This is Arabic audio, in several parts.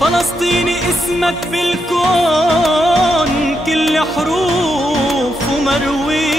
فلسطيني اسمك بالكون كل حروف ومروي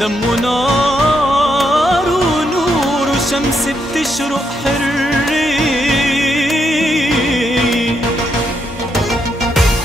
دم ونار ونور وشمس بتشرق حرية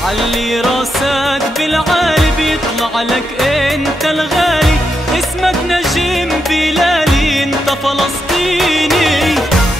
علي راسك بالعالي بيطلع لك انت الغالي. اسمك نجم بلالي انت فلسطيني.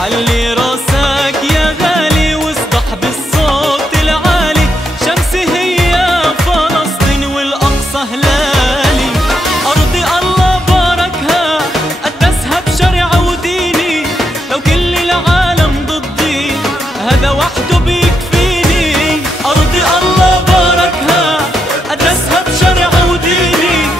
علي راسك يا غالي واصدح بالصوت العالي. شمسي هي فلسطين والأقصى هلالي. ارضي الله باركها قدسها بشرع وديني. لو كل العالم ضدي هذا وحده بيكفيني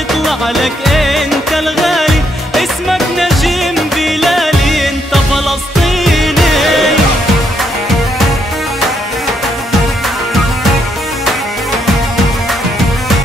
بيطلع لك انت الغالي اسمك نجم بلالي أنت فلسطيني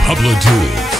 Pablo Tools.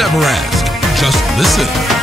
Never ask, just listen.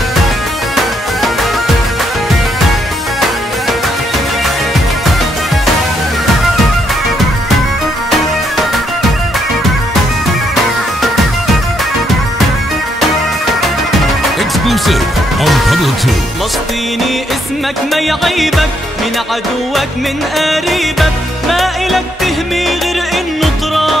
فلسطيني اسمك ما يعيبك من عدوك من قريبك. ما إلك تهمي غير إنه تراب.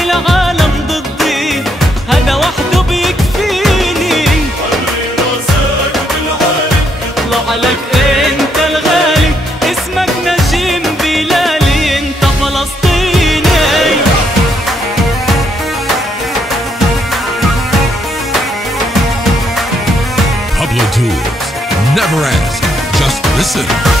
Tools. Never ask, just listen.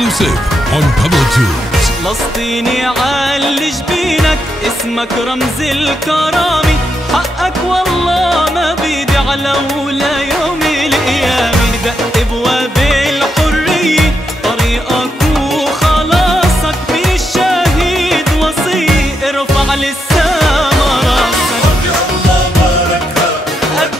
Exclusive on Pablo Tools. فلسطيني عال جبينك اسمك رمز الكرامة حقك والله ما بيدي على ولا يوم القيامة دق ابواب الحرية طريقك وخلاصك من الشهيد وصي ارفع للسما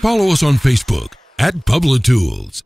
Follow us on Facebook at Tools